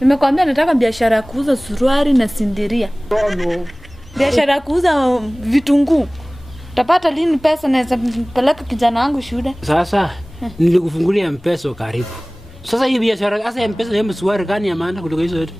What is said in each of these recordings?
Nimekwambia nataka biashara ya kuuza suruari na sindiria. Biashara ya kuuza vitunguu. Utapata lini pesa naweza peleka kijana wangu shule? Sasa nilikufungulia mpesa karibu. Sasa hii biashara sasa ya mpesa ya msuari gani ya maana kutoka hizo yote?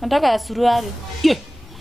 Nataka ya suruari. Ye.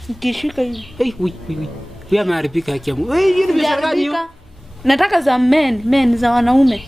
Nikishika hivi. Hey, wi wi. Huyu ameharibika haki ya Mungu. Hey, hii ni biashara gani hiyo? Nataka za men, men za wanaume.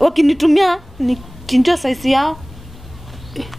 Wakinitumia nikinjua size yao.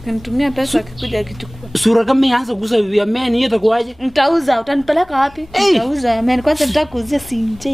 Kinitumia pesa akikuja akichukua. Sura kama ianza kuuza ya men hiyo itakuwaje? Nitauza, utanipeleka wapi? Hey! Nitauza ya men. Kwanza nataka kuuzia CJ.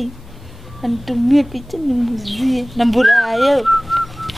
Anitumie picha nimuzie na mburayo.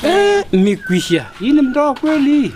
Eh, mikwisha. Hii ni mtoa kweli.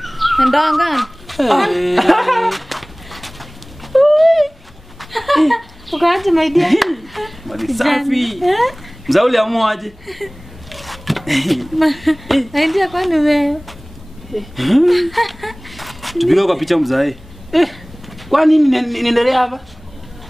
Ndoa ngani? Eh, Ukaaje my dear? Mali safi. Mzauli Mzee uliamua aje? My dear kwani wewe? Tupige kwa picha mzae. Kwa nini ni- ni- niendelea hapa?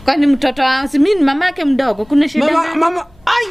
Kwani mtoto wangu si mimi ni yake mdogo, kuna shida Mama gani? mama ai.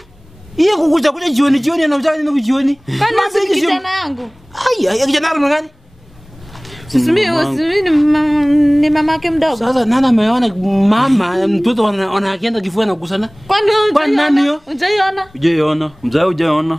Hiyo kukuja kuja jioni jioni anataka nini kujioni? Kwani Mama, si kijana yangu? Ai, ya kijana yangu gani? Sisi mimi mama ni mama yake mamake mdogo. Sasa nani ameona mama mtoto wana- wanakienda kifua na kusana? Kwani Kwani nani hujaiona? Mzae Hujaiona?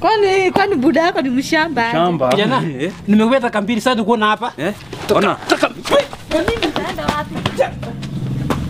Kwani kwani buda yako ni mshamba? Mshamba. Jana Eh? nimekueta kambili sasa tuko na hapa. Eh? Ona. Taka. Na mimi nitaenda wapi?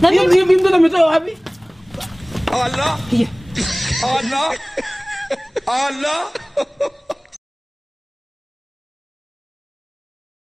Na mimi mimi mtoto ametoa wapi? Allah Allah Allah